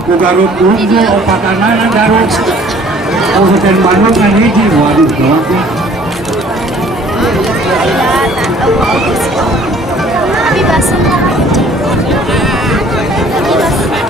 ku Garut unggul opat anak Garut Kabupaten Bandung kan hiji waduh gawat ya.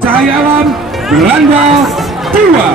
Cahaya alam Belanda dua.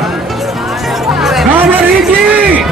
Nomor hiji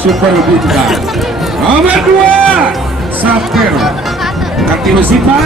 Super Bintang nomor dua Sapero Katilu Sipa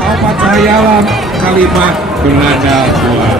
opat cahaya alam kalimat Belanda dua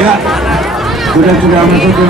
Ya, sudah sudah masuk ke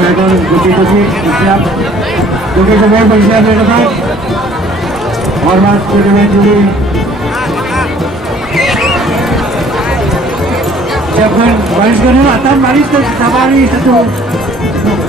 begitu sih siap. Oke semua bersiap di depan. Hormat kedua juri. Siapkan baris kedua, atas baris ke kita satu.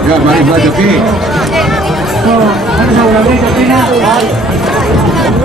Ya baris lah joki. So, ada seorang lagi joki nak.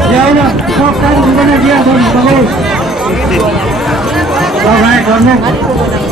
Ya udah, sok kan gimana dia tuh bagus. Alright, alright.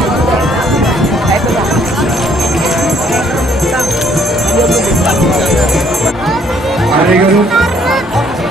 Hari Guru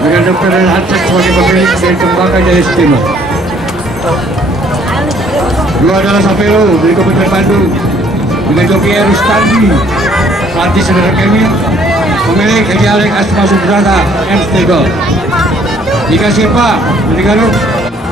dengan Dr. Hansek sebagai pemilik dari Cempaka Jaya Istimewa. Dua adalah Sapelo dari Kabupaten Bandung dengan Joki Rustandi, pelatih saudara Kemil, pemilik Haji Alek Asma Subrata M Stego. Ika Sipa dari Garut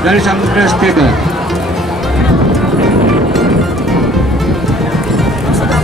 dari Samudra Stego.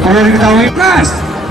Kalau diketahui plus,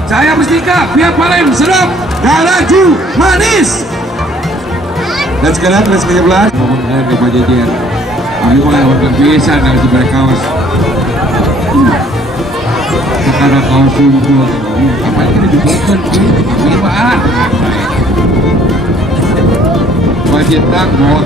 saya Mustika, pihak Palem, sedap, dan laju, manis. Up, let's get belas. Ngomong air ke pajajian. Kami mulai biasa dari sebelah kaos. Sekarang kaos sungguh. Apa ini dibuatkan? Ini apaan? Wajib tak, mohon.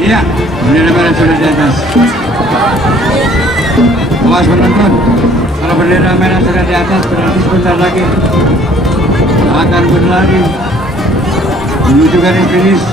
Iya, benar-benar sudah di atas. Awas penonton, kalau bendera merah sudah di atas berarti sebentar lagi akan berlari menuju garis finish.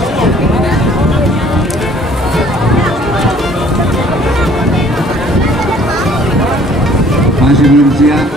Masih belum siap.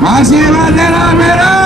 Masih bendera merah.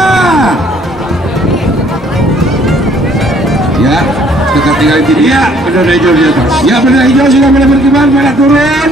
Ya, dekat tinggal di dia, bendera hijau di atas. Ya, bendera hijau sudah mulai berkibar, mulai turun.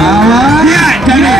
Awas. Ya, jadi.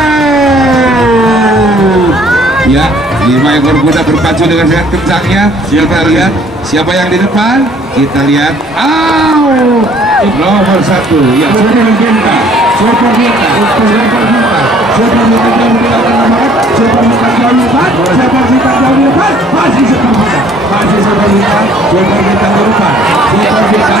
Ya, lima ekor kuda berpacu dengan sangat kencangnya. Kita lihat siapa yang di depan. Kita lihat. Au, nomor satu. Ya, Super Bintang. Super Bintang. Super Bintang. Super Bintang jauh di depan. Super Bintang jauh di depan. Masih Super Bintang. Masih Super Bintang. Super Bintang di depan. Di depan.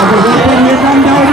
Super Bintang jauh.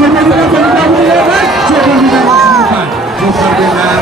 Super Bintang jauh di depan. Super Bintang masih. Super Bintang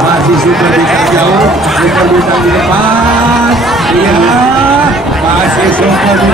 masih Super Bintang jauh. Super Bintang di depan. Iya. Masih Bintang.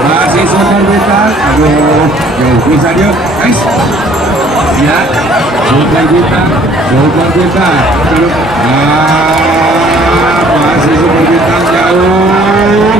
Masih Super Bintang. Aduh, jauh dia. Guys. Ya, Bintang, Super Bintang. Terus, ah, masih Super Bintang jauh.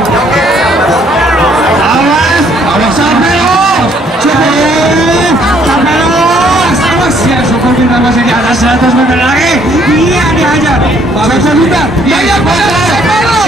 Awas, awas sampai lo, jauh, sampai lo, awas ya Super Bintang masih di atas 100 meter lagi. Iya dihajar, Super Bintang, banyak banyak lo,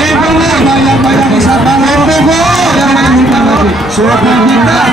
banyak banyak bintang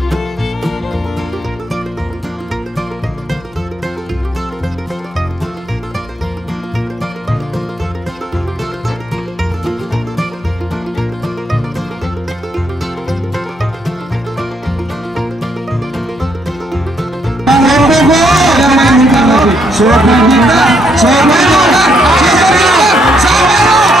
Sobat kita, sobat kita, sobat kita, Sabero, Sabero.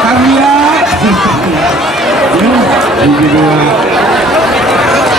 Karya. Ya, ini dua.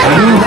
Aduh.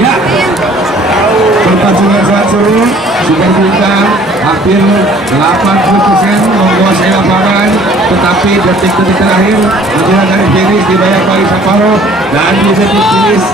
Ya. Pertandingan saat seru Super Bintang hampir 80% menguasai lapangan tetapi detik-detik terakhir menjelang dari finish dibayar oleh Saparo dan di detik finish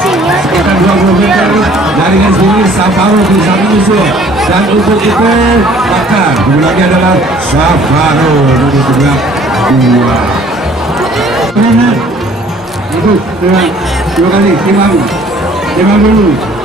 sekitar 20 meter dari garis finish Saparo bisa menyusul. Dan untuk itu maka kemenangnya adalah Saparo nomor sebelah dua. Itu dua, dua kali timang timang dulu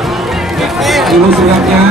dulu suratnya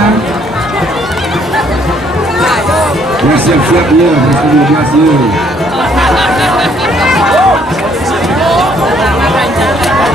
bersiap-siap ya bersiap ya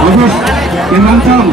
bagus timang tong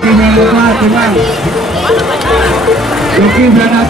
timang lupa timang Yuki berada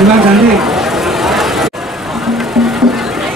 Timang ganti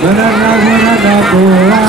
Berada berada tua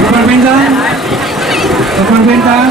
Super bintang Super bintang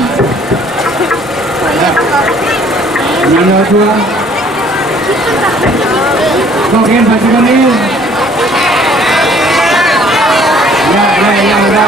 Ya ya ya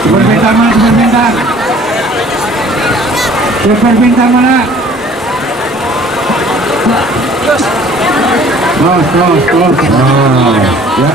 super bintang Super bintang mana Terus, terus, terus. Ya.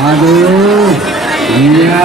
Aduh, iya.